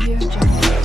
Audio Jungle.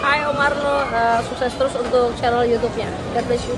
Hai Om Arno, eh, sukses terus untuk channel YouTube-nya. God bless you.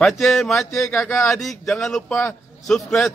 Pace, mace, kakak, adik, jangan lupa subscribe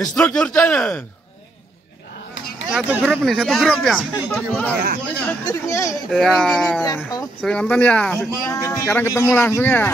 Instruktur Channel. Satu grup nih, satu grup ya. Ya, sering nonton ya. Sekarang ketemu langsung ya.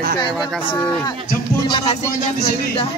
Oke, makasih. Terima kasih sudah sudah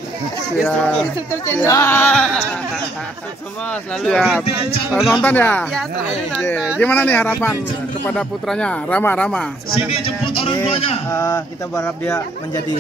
Siap. Instruktur channel. Siap. Selalu nonton ya. Ya, selalu nonton. gimana nih harapan kepada putranya Rama Rama? Eh, kita berharap dia menjadi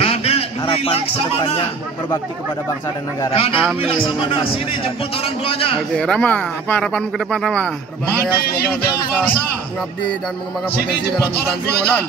harapan ke depannya berbakti kepada bangsa dan negara. Amin. Oke, Rama, apa harapanmu ke depan Rama? semoga bisa mengabdi dan mengembangkan potensi dalam komandan.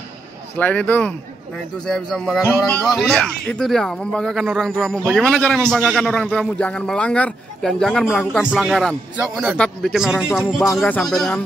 Selain itu, Nah itu saya bisa membanggakan orang tua Iya, itu dia membanggakan orang tuamu. Bagaimana cara membanggakan orang tuamu? Jangan melanggar dan jangan melakukan pelanggaran. Tetap bikin orang tuamu bangga sampai dengan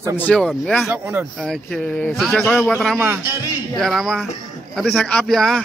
pensiun ya. Oke, sukses selalu buat Rama. Ya Rama, nanti saya up ya.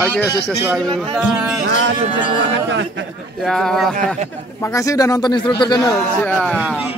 Oke, sukses selalu. Ya, makasih udah nonton instruktur channel. Siap.